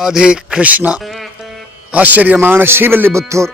ராதே கிருஷ்ணா. ஆச்சரியமான ஸ்ரீவல்லிபுத்தூர்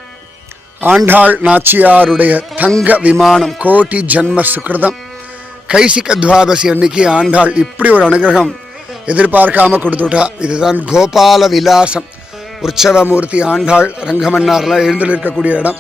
ஆண்டாள் நாச்சியாருடைய தங்க விமானம் கோட்டி ஜன்ம சுக்கிருதம் கைசிக துவாதசி அன்னைக்கு ஆண்டாள் இப்படி ஒரு அனுகிரகம் எதிர்பார்க்காம கொடுத்துட்டா. இதுதான் கோபால விலாசம். உற்சவமூர்த்தி ஆண்டாள் ரங்கமன்னார்லாம் எழுந்திருக்கக்கூடிய இருக்கக்கூடிய இடம்.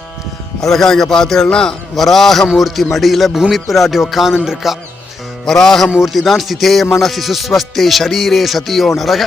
அழகாக இங்கே பார்த்தீங்கன்னா வராகமூர்த்தி மடியில் பூமி பிராட்டி உட்காந்துருக்கா வராகமூர்த்தி தான் ஸ்திதே மனசி சுஸ்வஸ்தே ஷரீரே சதியோ நரக.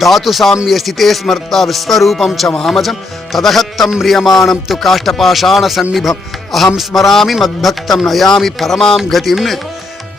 தாத்து சாமிய ஸ்திதே ஸ்மர்த்தா விஸ்வரூபம் ச மாமஜம் ததகத்தம் ரியமானம் து காஷ்டபாஷாண சந்நிபம் அகம் ஸ்மராமி மத்பக்தம் நயாமி பரமாம் கதிம்னு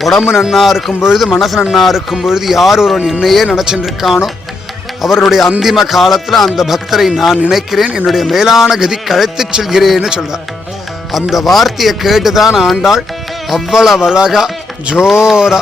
உடம்பு நன்னா இருக்கும் பொழுது மனசு நன்னா இருக்கும் பொழுது யார் ஒருவன் என்னையே நினச்சிட்டு இருக்கானோ அவருடைய அந்திம காலத்தில் அந்த பக்தரை நான் நினைக்கிறேன் என்னுடைய மேலான கதி கழைத்துச் செல்கிறேன்னு சொல்கிறார் அந்த வார்த்தையை கேட்டுதான் ஆண்டாள் அவ்வளவு அழகா ஜோரா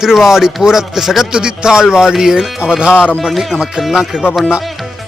திருவாடி பூரத்து சகத்துதித்தாள் வாழியேன் அவதாரம் பண்ணி நமக்கெல்லாம் கிருப பண்ணா.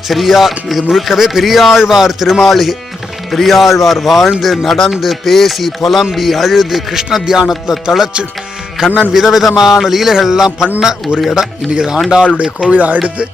சரியா இது முழுக்கவே பெரியாழ்வார் திருமாளிகை. பெரியாழ்வார் வாழ்ந்து நடந்து பேசி புலம்பி அழுது கிருஷ்ண தியானத்தில் தழைச்சு கண்ணன் விதவிதமான லீலைகள்லாம் பண்ண ஒரு இடம். இன்றைக்கி அது ஆண்டாளுடைய கோவிலை அடுத்து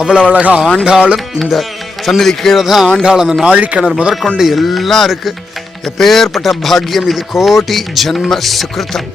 அவ்வளவு அழகாக ஆண்டாளும் இந்த சன்னதி கீழே தான் ஆண்டாள். அந்த நாழிக்கிணறு முதற்கொண்டு எல்லாம் இருக்குது எப்பேற்பட்ட பாக்கியம் இது. கோட்டி ஜென்ம சுகிருத்தம்.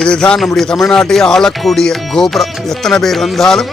இதுதான் நம்முடைய தமிழ்நாட்டையே ஆளக்கூடிய கோபுரம். எத்தனை பேர் வந்தாலும்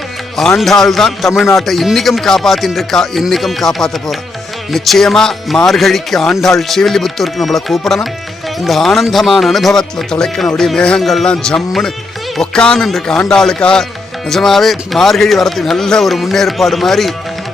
ஆண்டாள் தான் தமிழ்நாட்டை இன்னைக்கும் காப்பாத்தின்றிருக்கா இன்னைக்கும் காப்பாற்ற போகிறோம் நிச்சயமாக மார்கழிக்கு ஆண்டாள் சிவில்லிபுத்தூருக்கு நம்மளை கூப்பிடணும். இந்த ஆனந்தமான அனுபவத்தில் தொலைக்கணும். அப்படியே மேகங்கள்லாம் ஜம்முன்னு உக்காந்துருக்கு ஆண்டாளுக்காக நிஜமாவே மார்கழி வரத்துக்கு நல்ல ஒரு முன்னேற்பாடு மாதிரி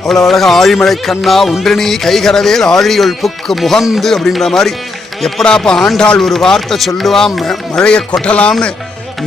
அவ்வளோ அழகாக ஆழிமழை கண்ணா ஒன்றினி கைகரவேல் ஆழிகள் புக்கு முகந்து அப்படின்ற மாதிரி எப்படாப்ப ஆண்டாள் ஒரு வார்த்தை சொல்லுவான் ம- மழையை கொட்டலாம்னு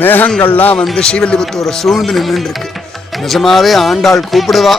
மேகங்கள்லாம் வந்து ஸ்ரீவில்லிபுத்தூரை சூழ்ந்து நின்றுருக்கு. நிஜமாவே ஆண்டாள் கூப்பிடுவா.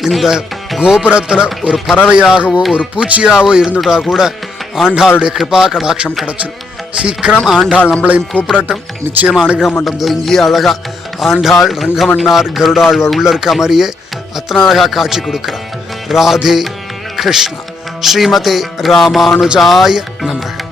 இந்த கோபுரத்தில் ஒரு பறவையாகவோ ஒரு பூச்சியாகவோ இருந்துட்டா கூட ஆண்டாளுடைய கிருபா கடாட்சம் கிடைச்சிடும் சீக்கிரம் ஆண்டாள் நம்மளையும் கூப்பிடட்டும். நிச்சயமாக அனுகிரகம் மண்டபம் இங்கேயே அழகா ஆண்டாள் ரங்கமன்னார் கருடாள் உள்ள இருக்க மாதிரியே அத்தனை அழகாக காட்சி கொடுக்கிறார். ராதே கிருஷ்ணா. ஸ்ரீமதே ராமானுஜாய number.